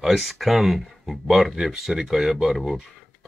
Այսքան բարդ եւ սրիկայաբար, որ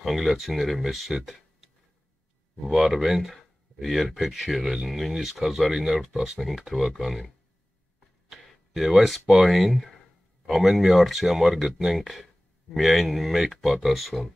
անգլիացիները մեզ հետ վարվեն, երբեք չի եղել, նույնիսկ 1915 թվականին։ Եվ այս պահին ամեն մի հարցի համար գտնենք միայն մեկ պատասխան։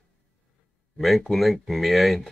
Մենք ունենք միայն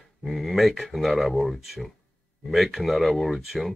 մեկ հնարավորություն, մեկ հնարավորություն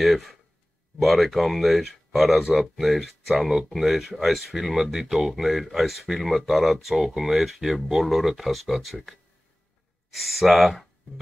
եւ բարեկամներ, հարազատներ, ծանոթներ, այս ֆիլմը դիտողներ, այս ֆիլմը տարածողներ եւ բոլորդ հասկացեք։ Սա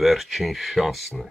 վերջին շանսն է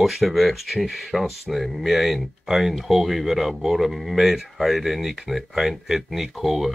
ոչ թե վերջին շանսն է միայն այն հողի վրա, որը մեր հայրենիքն է, այն էթնիկ հողը,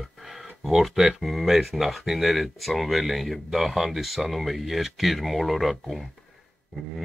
որտեղ մեր նախնիները ծնվել են եւ դա հանդիսանում է երկիր մոլորակում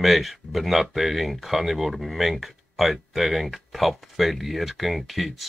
մեր բնատեղին, քանի որ մենք այդտեղ ենք թափվել երկնքից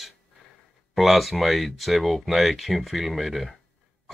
պլազմայի ձևով նայեք հին ֆիլմերը,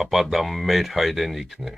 ապա դա մեր հայրենիքն է։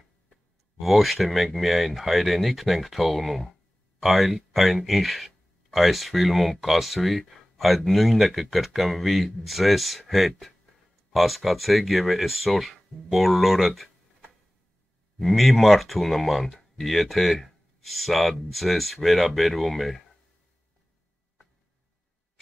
Ոչ թե մենք միայն հայրենիքն ենք թողնում, այլ այն ինչ այս ֆիլմում կասվի, այդ նույնը կկրկնվի ձեզ հետ։ Հասկացեք եւ այսօր բոլորդ մի մարդու նման, եթե սա ձեզ վերաբերվում է։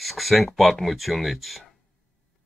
Սկսենք պատմությունից։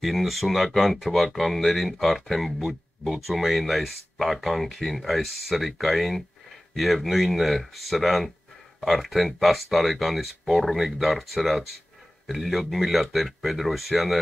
90-ական թվականներին արդեն բուծում էին այս տականքին, այս սրիկային եւ նույնը սրան արդեն 10 տարեկանից պոռնիկ դարձրած Լյուդմիլա Տեր-Պետրոսյանը,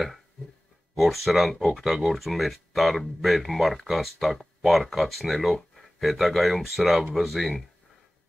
որ սրան օգտագործում էր տարբեր մարդկանց տակ պարկացնելով, հետագայում սրա վզին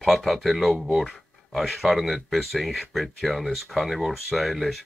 փաթաթելով, որ աշխարհն այդպես է ինչ պետք է անես, քանի որ սա էլ էր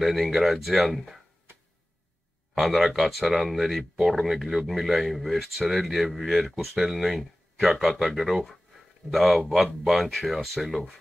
Լենինգրադյան հանրակացարանների պոռնիկ Լյուդմիլային վերցրել եւ երկուսն էլ նույն ճակատագրով դա ված բան չի ասելով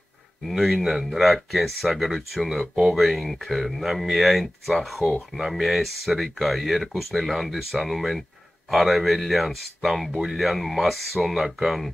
նույնը նրա կենսագրությունը ով է ինքը նա միայն ծախող նա միայն սրիկա երկուսն էլ հանդիսանում են արևելյան ստամբուլյան մասոնական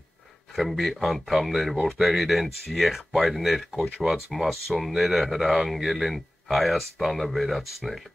խմբի անդամներ որտեղ իրենց եղբայրներ կոչված մասոնները հրահանգել են Հայաստանը վերացնել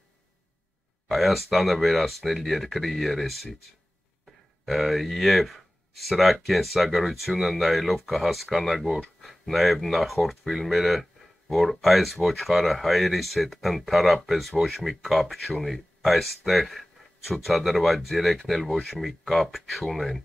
Հայաստանը վերացնել երկրի երեսից եւ Սրա կենսագրությունը նայելով կհասկանա, որ նաև նախորդ ֆիլմերը, որ այս ոչխարը հայերիս հետ ընդհանրապես ոչ մի կապ չունի։ Այստեղ ցուցադրված երեքն էլ ոչ մի կապ չունեն։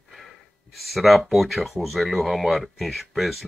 Սրա փոչը խոզելու համար, ինչպես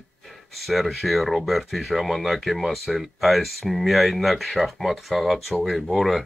Սերժի Ռոբերտի ժամանակ եմ ասել, այս միայնակ շախմատ խաղացողի, որը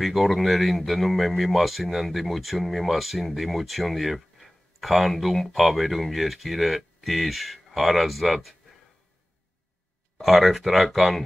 ֆիգուրներին դնում է մի մասին ընդդիմություն, մի մասին դիմություն եւ քանդում ավերում երկիրը իր հարազատ առևտրական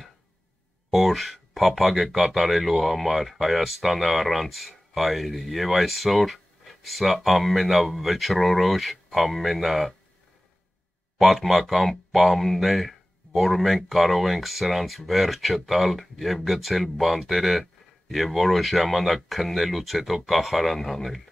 օր փափագը կատարելու համար Հայաստանը առանց հայերի եւ այսօր սա ամենավճռորոշ ամենա պատմական պամն է որ մենք կարող ենք սրանց վերջը տալ եւ գցել բանտերը եւ որոշ ժամանակ քննելուց հետո կախարան հանել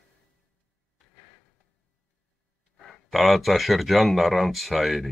տարածաշրջանն առանց հայերի։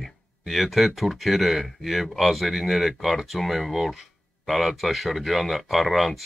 Եթե թուրքերը եւ ազերիները կարծում են, որ տարածաշրջանը առանց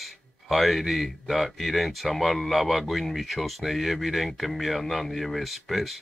հայերի դա իրենց համար լավագույն միջոցն է եւ իրեն կմիանան եւ այսպես,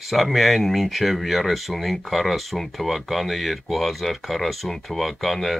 Սա միայն մինչև 35-40 թվականը 2040 թվականը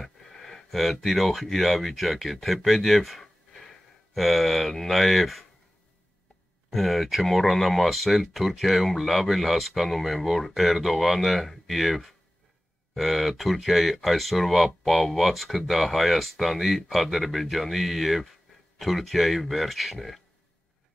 տիրող իրավիճակ է. Թեպետ եւ նաեւ չմոռանամ ասել, Թուրքիայում լավ էլ հասկանում են, որ Էրդողանը եւ Թուրքիայի այսօրվա պահվածքը դա Հայաստանի, Ադրբեջանի եւ Թուրքիայի վերջն է։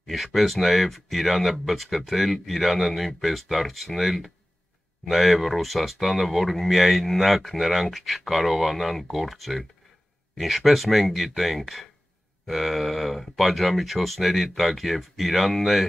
Ինչպես նաեւ Իրանը բծկտել, Իրանը նույնպես դարձնել նաեւ Ռուսաստանը, որ միայնակ նրանք չկարողանան գործել։ Ինչպես մենք գիտենք, պատժամիջոցների տակ եւ Իրանն է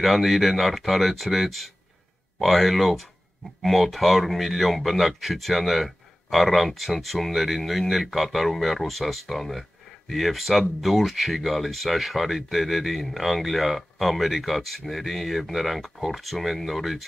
Իրանը իրեն արդարեցրեց պահելով մոտ 100 միլիոն բնակչությանը առանց ցնցումների նույնն էլ կատարում է Ռուսաստանը եւ սա դուր չի գալիս աշխարհի տերերին Անգլիա ամերիկացիներին եւ նրանք փորձում են նորից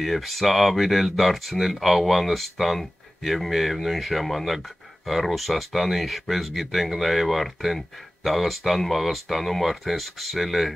եւ սա ավիրել դարձնել Աուանստան եւ միևնույն ժամանակ Ռուսաստանը, ինչպես գիտենք, նաև արդեն Դաղստան, Մաղստանում արդեն սկսել է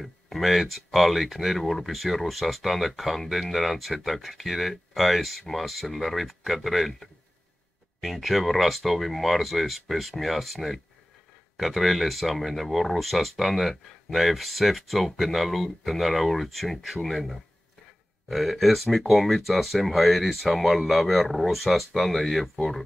մեծ ալիքներ, որպեսզի Ռուսաստանը քանդեն նրանց հետաքրքիր է այս մասը լրիվ կտրել։ Ինչև Ռոստովի մարզը այսպես միացնել կտրել էս ամենը, որ Ռուսաստանը նաև սև ծով գնալու հնարավորություն չունենա։ Էս մի կողմից ասեմ հայերիս համար լավ է Ռուսաստանը, երբ որ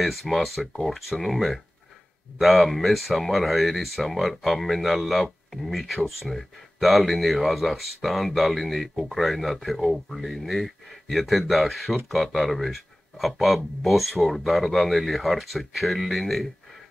այս մասը կորցնում է, դա մեզ համար հայերիս համար ամենալավ միջոցն է։ Դա լինի Ղազախստան, դա լինի Ուկրաինա, թե ով լինի, եթե դա շուտ կատարվեր, ապա Բոսֆոր դարդանելի հարցը չել լինի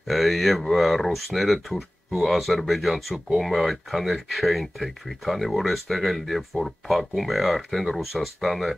եւ ռուսները թուրք ու ադրբեջանցու կողմը այդքան էլ չէին թեքվի, քանի որ այստեղ էլ երբ որ փակում է արդեն Ռուսաստանը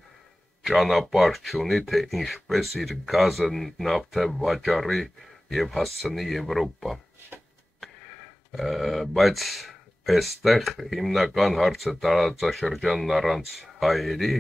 ճանապարհ չունի, թե ինչպես իր գազը, նավթը վաճառի եւ հասցնի Եվրոպա։ Բայց այստեղ հիմնական հարցը տարածաշրջանն առանց հայերի,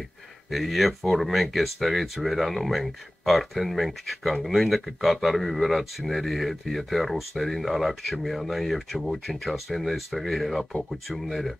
երբ որ մենք այստեղից վերանում ենք, արդեն մենք չկանք։ Նույնը կկատարվի վրացիների հետ, եթե ռուսներին արագ չմիանան եւ չոչնչացնեն այստեղի հեղափոխությունները։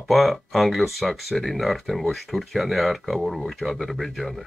Ապա անգլոսաքսերին արդեն ոչ Թուրքիան է հարկավոր, ոչ Ադրբեջանը։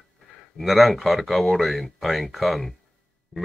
Նրանք հարկավոր էին այնքան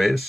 մեզ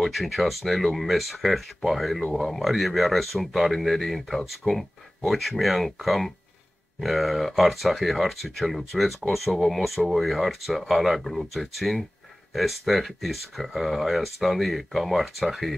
ոչնչացնելու մեզ խեղճ պահելու համար եւ 30 տարիների ընթացքում ոչ մի անգամ Արցախի հարցը չլուծվեց, Կոսովո, Մոսովոյի հարցը արագ լուծեցին, այստեղ իսկ Հայաստանի կամ Արցախի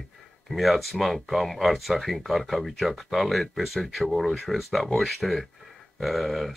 միացման կամ Արցախին կարգավիճակ տալը այդպես էլ չորոշվեց, դա ոչ թե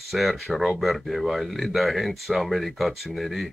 Սերժ Ռոբերտ եւ այլնի, դա հենց ամերիկացիների,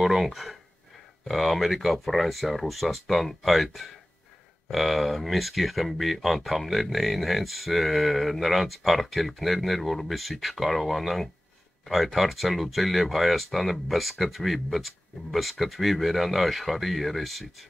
որոնք Ամերիկա, Ֆրանսիա, Ռուսաստան այդ Միսկի խմբի անդամներն էին հենց նրանց արգելքներն էր, որովհետեւ չկարողանան այդ հարցը լուծել եւ Հայաստանը բսկտվի բսկտվի վերանա աշխարհի երեսից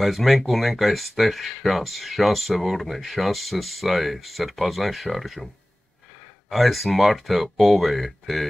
բայց մենք ունենք այստեղ շանս շանսը որն է շանսը սա է սրբազան շարժում այս մարդը ով է թե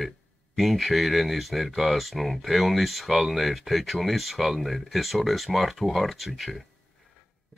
ինչ է իրենից ներկայացնում թե ունի սխալներ թե չունի սխալներ այսօր այս մարդու հարցը չէ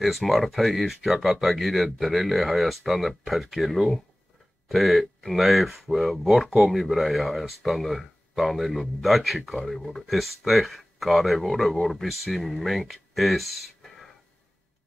այս մարդը իր ճակատագիրը դրել է Հայաստանը փրկելու, թե նաև որ կողմի վրա է Հայաստանը տանելու, դա չի կարևոր։ Այստեղ կարևորը, որբիսի մենք այս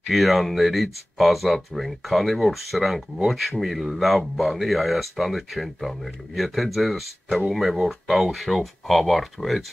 ճիրաններից ազատվենք, քանի որ սրանք ոչ մի լավ բանի Հայաստանը չեն տանելու։ Եթե ձեզ թվում է, որ տաուշով ավարտվեց,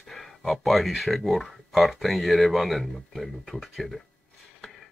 ապա հիշեք, որ արդեն Երևան են մտնելու թուրքերը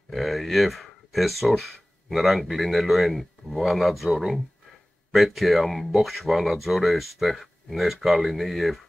եւ այսօր նրանք լինելու են Վանաձորում, պետք է ամբողջ Վանաձորը այստեղ ներկա լինի եւ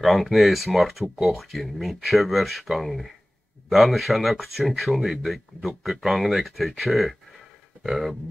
կանգնի այս մարդու կողքին, ինչե վերջ կանգնի։ Դա նշանակություն չունի, դե դուք կկանգնեք թե չէ,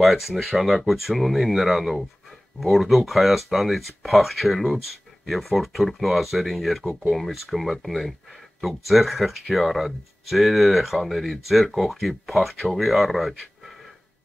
բայց նշանակություն ունի նրանով, որ դուք Հայաստանից փախչելուց, երբ որ թուրքն ու ազերին երկու կողմից կմտնեն, դուք ձեր խղճի առաջ, ձեր երեխաների, ձեր կողքի փախչողի առաջ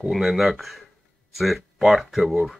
կունենաք ձեր պարտքը, որ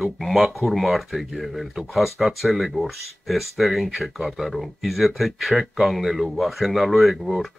դուք մաքուր մարդ եք եղել, դուք հասկացել եք, որ այստեղ ինչ է կատարում։ Իսկ եթե չեք կանգնելու, վախենալու եք, որ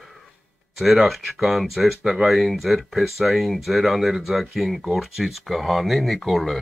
ձեր աղջկան, ձեր տղային, ձեր փեսային, ձեր աներձակին գործից կհանի Նիկոլը,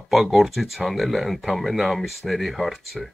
ապա գործից հանելը ընդամենը ամիսների հարց է։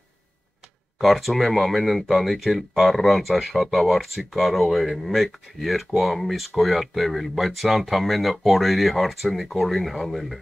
Կարծում եմ ամեն ընտանիք էլ առանց աշխատավարձի կարող է 1-2 ամիս գոյատևել, բայց սա ընդամենը օրերի հարցը Նիկոլին հանել է։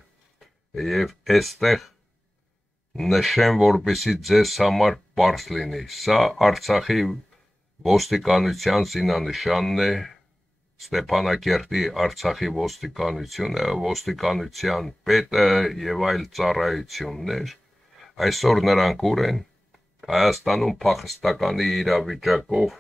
Եվ այստեղ նշեմ, որպեսի ձեզ համար པարս լինի։ Սա Արցախի ոստիկանության զինանշանն է, Ստեփանակերտի Արցախի ոստիկանությունը, ոստիկանության պետը եւ այլ ծառայություններ։ Այսօր նրանք ուր են Հայաստանում փախստականի իրավիճակով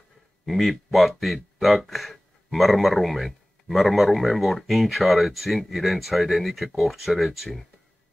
մի պատի տակ մռմռում են։ Մռմռում են, որ ինչ արեցին, իրենց հայրենիքը կորցրեցին։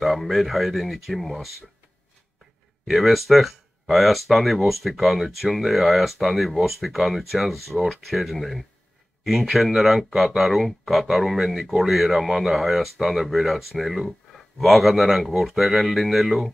Դա մեր հայրենիքի մասը։ Եվ այստեղ Հայաստանի ոստիկանությունն է, Հայաստանի ոստիկանության զորքերն են։ Ինչ են նրանք կատարում, կատարում են Նիկոլի Հրամանը Հայաստանը վերացնելու, վաղը նրանք որտեղ են լինելու,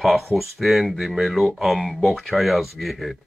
փախուստի են դիմելու ամբողջ հայ ազգի հետ։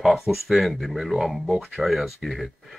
փախուստի են դիմելու ամբողջ հայ ազգի հետ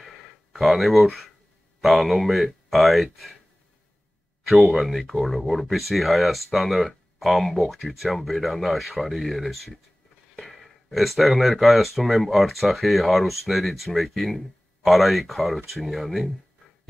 քանի որ տանում է այդ ճողը Նիկոլը որպիսի Հայաստանը ամբողջությամբ վերանա աշխարհի երեսից Այստեղ ներկայացնում եմ Արցախի հարուստներից մեկին Արայիկ Հարությունյանին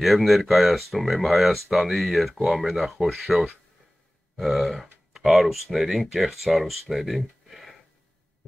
եւ ներկայացնում եմ Հայաստանի երկու ամենախոշոր հարուստներին, կեղծ հարուստներին,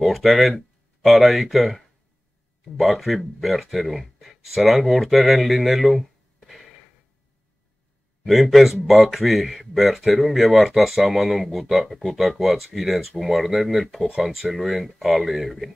որտեղ են Արայիկը Բաքվի բերթերում։ Սրանք որտեղ են լինելու Նույնպես Բաքվի բերթերում եւ արտասահմանում կուտակված իրենց գումարներն էլ փոխանցելու են Ալիևին։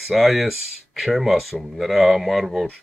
Սա ես չեմ ասում նրա համար, որ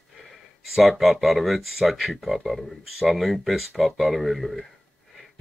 սա կատարվեց, սա չի կատարվելու, սա նույնպես կատարվելու է։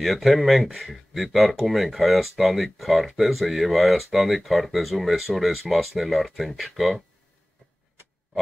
Եթե մենք դիտարկում ենք Հայաստանի քարտեզը եւ Հայաստանի քարտեզում այսօր այս մասն էլ արդեն չկա,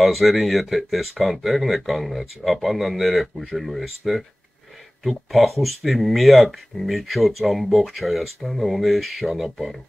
Ազերին եթե այսքան տեղն է կանգնած, ապա նա ներեխ ուժելու այստեղ դուք փախուստի միակ միջոց ամբողջ Հայաստանը ունի այս ճանապարհով։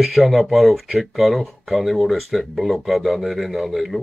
Այս ճանապարհով չեք կարող, քանի որ այստեղ բլոկադաներ են անելու։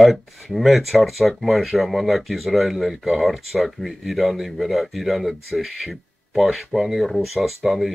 Այդ մեծ հարցակման ժամանակ Իսրայելն էլ կհարցակվի Իրանի վրա, Իրանը ձեզ չի պաշտպանի Ռուսաստանի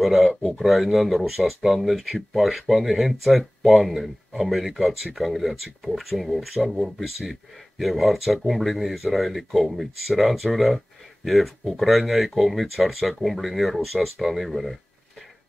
վրա Ուկրաինան, Ռուսաստանն էլ չի պաշտպանի, հենց այդ բանն են ամերիկացի անգլիացի փորձում որսալ, որպիսի եւ հարցակում լինի Իսրայելի կողմից սրանց վրա եւ Ուկրաինայի կողմից հարցակում լինի Ռուսաստանի վրա։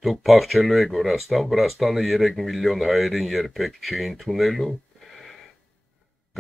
Դուք փախչելու եք Վրաստան, Վրաստանը 3 միլիոն հայերին երբեք չի ընդունելու,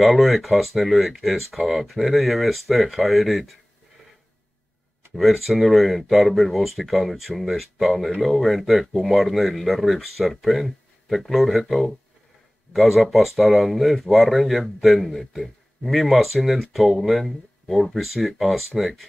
գալու եք հասնելու եք այս քաղաքները եւ այստեղ հայերիդ վերցնելու են տարբեր ոստիկանություններ տանելով, այնտեղ գումարներ լրիվ սրբեն, տկլոր հետո գազապաստարաններ վառեն եւ դեն նետեն։ Մի մասին էլ թողնեն, որպիսի անցնեք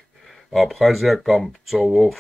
Աբխազիա կամ ծովով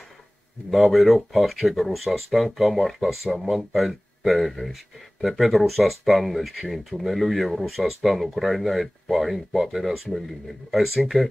նավերով փախչեք Ռուսաստան կամ արտասահման այլ տեղեր։ Թեպետ Ռուսաստանն էլ չի ընդունելու եւ Ռուսաստան-Ուկրաինա այդ պահին պատերազմ է լինելու։ Այսինքն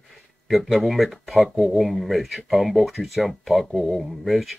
գտնվում եք փակուղում մեջ, ամբողջությամբ փակուղում մեջ,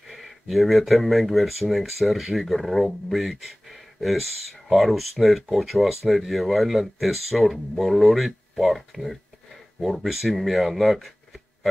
եւ եթե մենք վերցնենք Սերժիկ Ռոբիկ, այս հարուստներ, կոչվածներ եւ այլն, այսօր բոլորի պարտքներ, որբիսի միանակ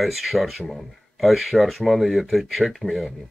այս շարժմանը։ Այս շարժմանը եթե չեք միանում,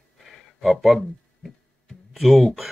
ապա դուք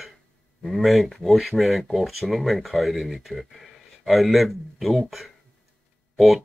մենք ոչ միայն կորցնում ենք հայրենիքը, այլև դուք օդ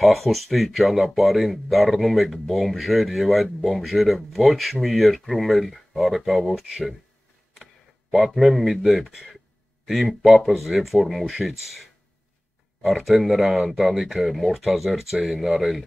փախուստի ճանապարհին դառնում եք բոմբժեր եւ այդ բոմբժերը ոչ մի երկրում էլ հարկավոր չեն։ Պատմեմ մի դեպք։ Իմ պապս երբ որ մուշից արդեն նրա ընտանիքը մորթազերծ էին արել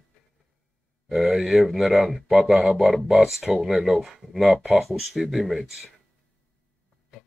եւ նրան պատահաբար բաց թողնելով նա փախուստի դիմեց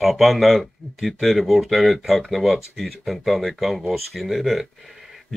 ապա նա գիտեր որտեղ է թաքնված իր ընտանեկան ոսկիները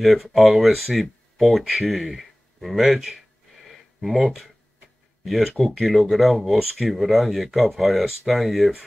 եւ աղվեսի պոչի մեջ մոտ 2 կիլոգրամ ոսկի վրան եկավ Հայաստան եւ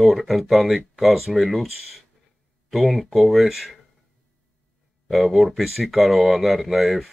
նոր ընտանիք կազմելուց տուն կովեր որպիսի կարողանար նաև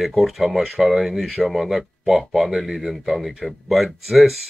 երկրորդ համաշխարհայինի ժամանակ պահպանել իր ընտանիքը բայց ձեզ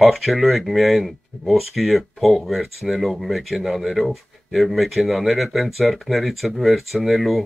փախչելու եք միայն ոսկի եւ փող վերցնելով մեքենաներով եւ մեքենաները տեն ձեռքներիցդ վերցնելու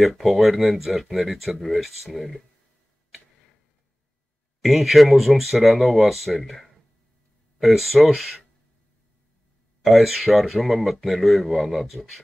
եւ փողերն են ձեռքներիցդ վերցնելու Ինչ եմ ուզում սրանով ասել այսօր այս շարժումը մտնելու է Վանաձոր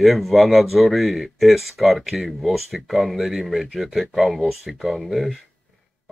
եւ Վանաձորի այս կարգի ոստիկանների մեջ եթե կան ոստիկաններ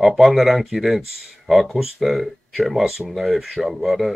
ապա նրանք իրենց հակոստը չեմ ասում նաեւ շալվարը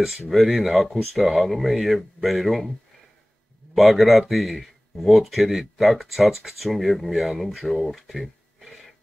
այս վերին հակուստը հանում են եւ բերում Բագրատի ոդքերի տակ ցած գցում եւ միանում ժողովրդին։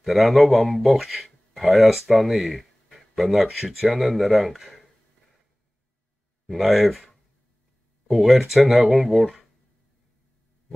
Դրանով ամբողջ Հայաստանի բնակչությանը նրանք նաև ուղերձ են հղում, որ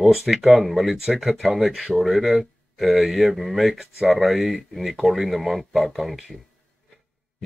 ոստիկան մլիցեքը թանեք շորերը եւ մեկ ծառայի Նիկոլի նման տականքին։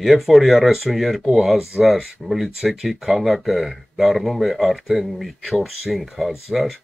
Երբ որ 32000 մլիցեքի քանակը դառնում է արդեն մի 4-5 հազար,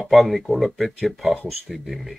ապա Նիկոլը պետք է փախուստի դիմի։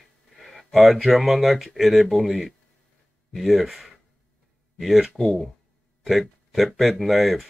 Այդ ժամանակ Էրեբունի եւ երկու թեպետ նաև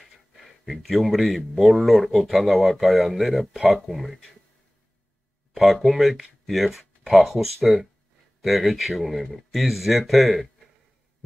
Գյումրի բոլոր օթանավակայանները փակում եք փակում եք եւ փախուստը տեղի չի ունենում իսկ եթե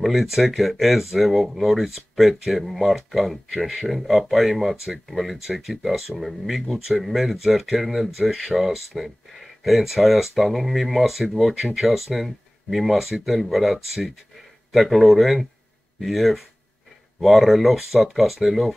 մլիցեքը այս ձևով նորից պետք է մարդկան ճնշեն, ապա իմացեք մլիցեքիդ ասում եմ, միգուցե մեր ձեռքերն էլ ձեզ շահացնեն։ Հենց Հայաստանում մի մասիդ ոչնչացնեն, մի մասիդ էլ վրացիք, տկլորեն եւ վառելով, սատկացնելով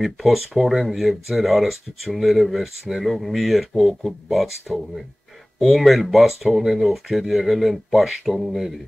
մի փոսփորեն եւ ձեր հարստությունները վերցնելով մի երկու օգուտ բաց թողնեն։ Ում էլ բաց թողնեն, ովքեր եղել են պաշտոնների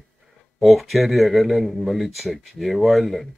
ովքեր եղել են մլիցեք եւ այլն,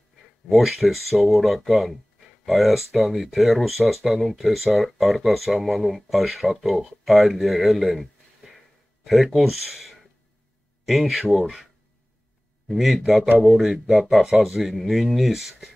ոչ թե սովորական Հայաստանի, թե Ռուսաստանում, թե արտասահմանում աշխատող, այլ եղել են թեկուս ինչ որ մի դատավորի դատախազի նույնիսկ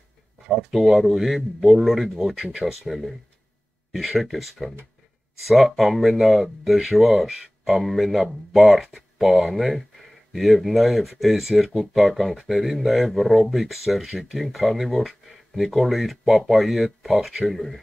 քարտուղարուհի բոլորիդ ոչնչացնել են։ Հիշեք այսքանը։ Սա ամենադժվար, ամենաբարդ պահն է, եւ նաեւ այս երկու տականքների նաեւ Ռոբիկ Սերժիկին, քանի որ Նիկոլը իր papayi հետ փախչելու է։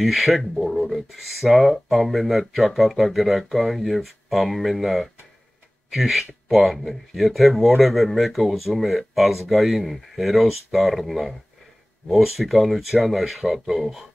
Հիշեք բոլորդ, սա ամենաճակատագրական եւ ամենա ճիշտ բանն է։ Եթե որևէ մեկը ուզում է ազգային հերոս դառնա, ոստիկանության աշխատող,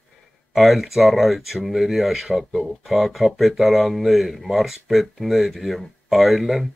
այլ ծառայությունների աշխատող, քաղաքապետարաններ, մարզպետներ եւ այլն,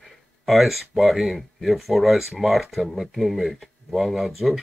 այս պահին, երբ որ այս մարդը մտնում է Վանաձոր,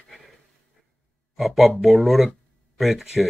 ապա բոլորը պետք է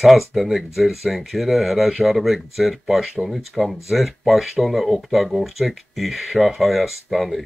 ցած դնեք ձեր զենքերը, հրաժարվեք ձեր պաշտոնից կամ ձեր պաշտոնը օգտագործեք իշա Հայաստանի։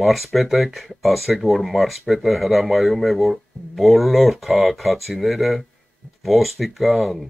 Մարսպետ եք, ասեք, որ մարսպետը հրամայում է, որ բոլոր քաղաքացիները ոստիկան,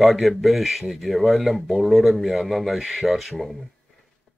կագեբեշնիկ եւ այլն բոլորը միանան այս շարժմանը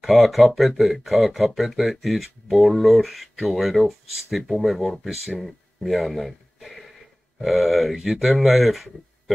քաղաքապետը քաղաքապետը իր բոլոր ճյուղերով ստիպում է որպիսի միանան գիտեմ նաև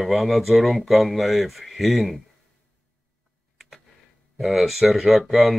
Վանաձորում կան նաև հին սերժական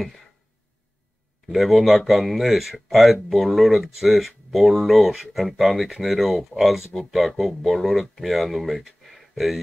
լևոնականներ այդ բոլորը ձեր բոլոր ընտանիքներով ազգուտակով բոլորը միանում եք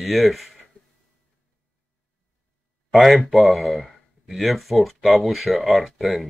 եւ այն պահը երբ որ Տավուշը արդեն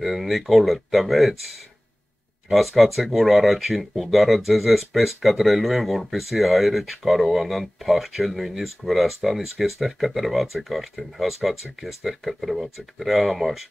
Նիկոլը տվեց, հասկացեք, որ առաջին ուդարը ձեզ էսպես կտրելու են, որպեսի հայերը չկարողանան փախչել նույնիսկ Վրաստան, իսկ այստեղ կտրված եք արդեն, հասկացեք, այստեղ կտրված եք դրա համար։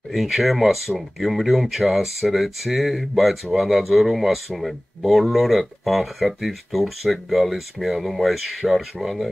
Ինչ եմ ասում, Գյումրիում չհասցրեցի, բայց Վանաձորում ասում եմ, բոլորդ անխտիր դուրս եք գալիս միանում այս շարժմանը,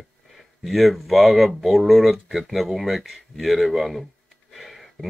եւ վաղը բոլորդ գտնվում եք Երևանում։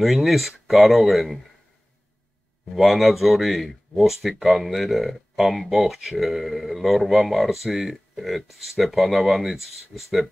Նույնիսկ կարող են Վանաձորի ոստիկանները ամբողջ Լորվա մարզի Ստեփանավանից ստեփ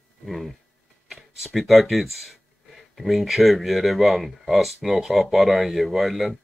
Սպիտակից մինչև Երևան հասնող ապարան եւ այլն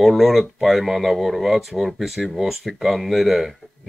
բոլորդ պայմանավորված, որպիսի ոստիկանները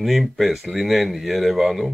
նույնպես լինեն Երևանում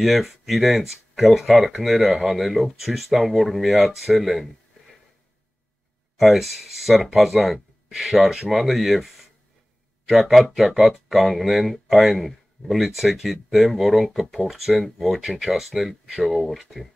եւ իրենց գլխարկները հանելով ցույց տան, որ միացել են այս սրբազան շարժմանը եւ ճակատ-ճակատ կանգնեն այն մլիցեքի դեմ, որոնք կփորձեն ոչնչացնել ժողովրդին։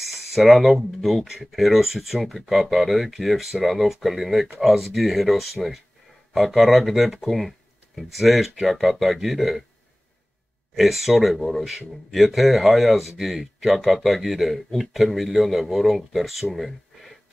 Սրանով դուք հերոսություն կկատարեք եւ սրանով կլինեք ազգի հերոսներ։ Հակառակ դեպքում ձեր ճակատագիրը այսօր է որոշվում։ Եթե հայ ազգի ճակատագիրը 8 միլիոնը, որոնք դրսում են,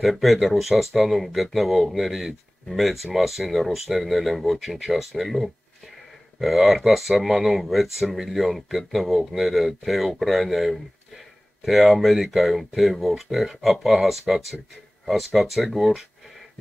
թեպետ Ռուսաստանում գտնվողների մեծ մասին ռուսներն են ոչնչացնելու, արտասահմանում 6 միլիոն գտնվողները թե Ուկրաինայում, թե Ամերիկայում, թե որտեղ, ապա հասկացեք, հասկացեք, որ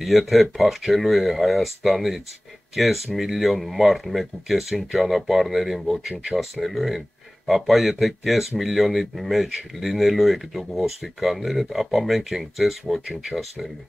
եթե փախչելու է Հայաստանից կես միլիոն մարդ մեկ ու կեսին ճանապարհներին ոչնչացնելու են, ապա եթե կես միլիոնի մեջ լինելու եք դուք ոստիկաններդ, ապա մենք ենք ձեզ ոչնչացնելու։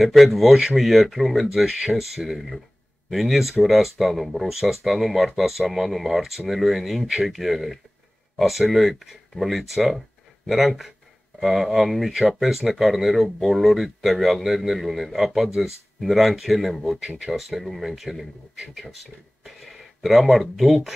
Թեպետ ոչ մի երկրում էլ ձեզ չեն սիրելու։ Նույնիսկ Վրաստանում, Ռուսաստանում արտասահմանում հարցնելու են ինչ եք եղել։ Ասելու եք մլիցա, նրանք անմիջապես նկարներով բոլորի տվյալներն էլ ունեն, ապա ձեզ նրանք էլ են ոչնչացնելու, մենք էլ ենք ոչնչացնելու։ Դրա համար դուք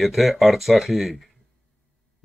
եթե Արցախի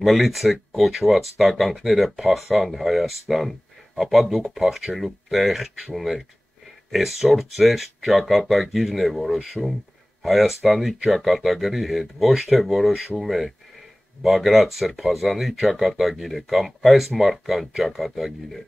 մլիցե կոչված տականքները փախան Հայաստան, ապա դուք փախչելու տեղ չունեք։ Այսօր ձեր ճակատագիրն է որոշում Հայաստանի ճակատագրի հետ, ոչ թե որոշում է Բագրատ Սրբազանի ճակատագիրը կամ այս մարդկանց ճակատագիրը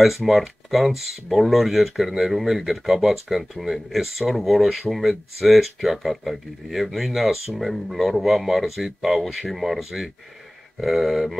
այս մարդկանց բոլոր երկրներում էլ գրկաբաց կընդունեն այսօր որոշում է ձեր ճակատագիրը եւ նույնը ասում եմ Լորվա մարզի, Տավուշի մարզի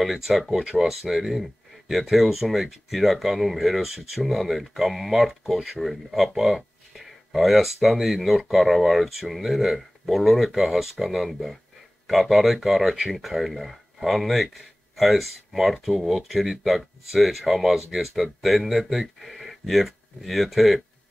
մլիցա կոչվածներին եթե ուզում եք իրականում հերոսություն անել կամ մարդ կոչվել ապա Հայաստանի նոր կառավարությունները բոլորը կհասկանան դա. կատարեք առաջին քայլը, հանեք այս մարդու ոտքերի տակ ձեր համազգեստը դեննետեք եւ եթե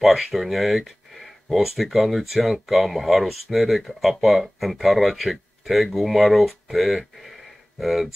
պաշտոնյա եք ոստիկանության կամ հարուստներ եք, ապա ընթառաջեք թե գումարով, թե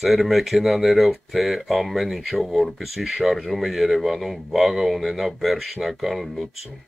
ձեր մեքենաներով, թե ամեն ինչով, որպեսի շարժումը Երևանում վաղը ունենա վերջնական լուծում։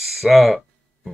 Սա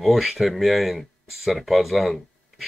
ոչ թե միայն սրբազան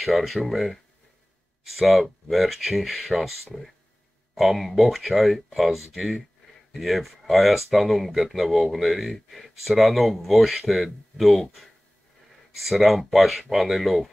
շարժում է, սա վերջին շանսն է. Ամբողջ հայ ազգի եւ Հայաստանում գտնվողների սրանով ոչ թե դուք սրան պաշտպանելով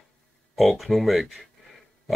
օգնում եք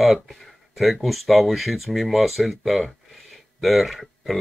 հատ թեկուս տավուշից մի մասել տա դեռ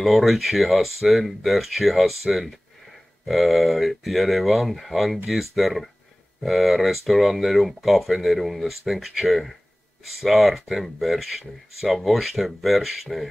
լորի չի հասել դեռ չի հասել Երևան հանգիստ դեռ ռեստորաններում, կաֆեներում նստենք, չէ, սա արդեն վերջն է, սա ոչ թե վերջն է։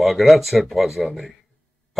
Բագրատ Սրբազանի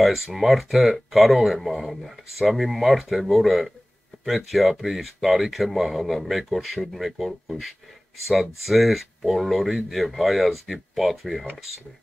այս մարդը կարող է մահանալ։ Սա մի մարդ է, որը պետք է ապրի իր տարիքը մահանա, մեկ օր շուտ, մեկ օր ուշ։ Սա ձեր բոլորի եւ հայ ազգի պատվի հարցն է։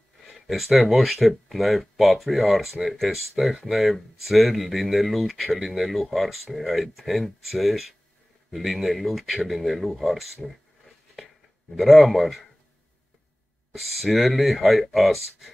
Այստեղ ոչ թե նաև պատվի հարցն է, այստեղ նաև ձեր լինելու չլինելու հարցն է, այդ հենց ձեր լինելու չլինելու հարցն է։ Դրա համար սիրելի հայ ազգ,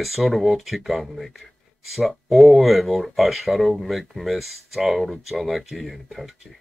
այսօր ոտքի կանգնեք։ Սա ով է, որ աշխարհով մեկ մեզ ծաղր ու ծանակի ենթարկի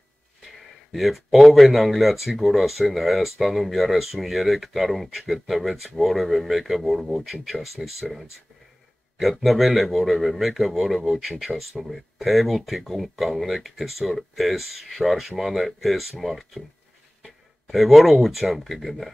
եւ ով են անգլիացի գորասեն Հայաստանում 33 տարում չգտնվեց որևէ մեկը, որ ոչնչացնի սրանց։ Գտնվել է որևէ մեկը, որը ոչնչացնում է։ Թեև ու թիկուն կանգնեք այսօր այս շարժմանը, այս մարդուն։ Թե որ ուղությամբ կգնա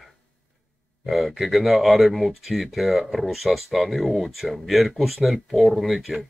կգնա արևմուտքի թե Ռուսաստանի ուղությամբ, երկուսն էլ պորնիկ են։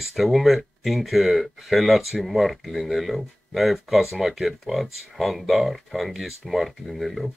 Ինձ թվում է ինքը խելացի մարդ լինելով նաև կազմակերպված, հանդարտ, հանգիստ մարդ լինելով,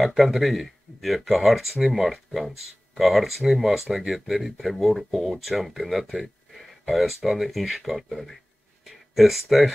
նա կընտրի եւ կհարցնի մարդկանց, կհարցնի մասնագետների, թե որ ուղությամբ գնա թե Հայաստանը ինչ կատարի։ Այստեղ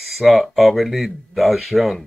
սա ավելի դաժան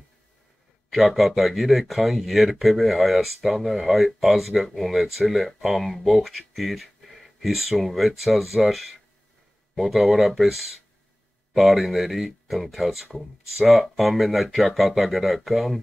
ճակատագիր է, քան երբևէ Հայաստանը հայ ազգը ունեցել է ամբողջ իր 56000 մոտավորապես տարիների ընթացքում։ Սա ամենաճակատագրական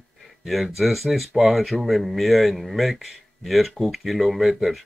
եւ ձեզնից պահանջում եմ միայն 1-2 կիլոմետր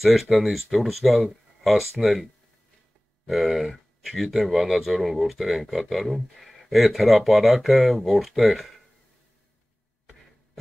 ձեր տնից դուրս գալ, հասնել չգիտեմ Վանաձորում որտեղ են կատարում, այդ հրաապարակը, որտեղ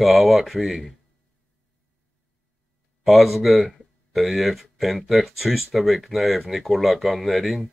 կհավաքվի ազգը եւ այնտեղ ցույց տվեք նաեւ նիկոլականներին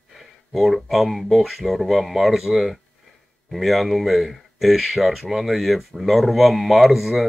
որ ամբողջ Լորվա մարզը միանում է այս շարժմանը եւ Լորվա մարզը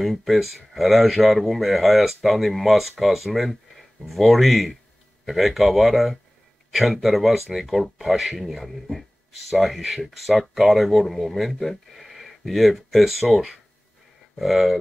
նույնպես հրաժարվում է Հայաստանի մաս կազմել, որի ղեկավարը չընտրված Նիկոլ Փաշինյանն է։ Սա հիշեք, սա կարևոր մոմենտ է եւ այսօր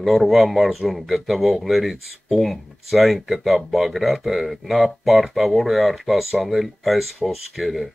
Լորվա մարզում գտնվողներից ում ձայն կտա Բագրատը, նա պարտավոր է արտասանել այս խոսքերը։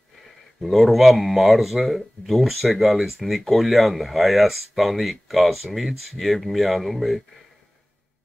Լորվա մարզը դուրս է գալիս Նիկոլյան Հայաստանի կազմից եւ միանում է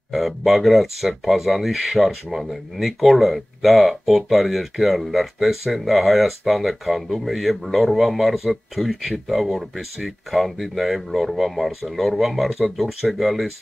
Բագրատ Սրբազանի շարժմանը։ Նիկոլը դա օտար երկրյա լրտես է, նա Հայաստանը քանդում է եւ Լորվա մարզը թույլ չի տա, որպեսի քանդի նաեւ Լորվա մարզը։ Լորվա մարզը դուրս է գալիս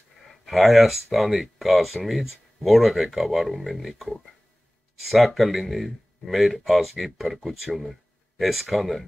Հայաստանի կազմից, որը ղեկավարում է Նիկոլը։ Սա կլինի մեր ազգի փրկությունը։ Այսքանը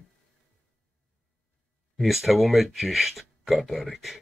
ինձ թվում է ճիշտ կատարեք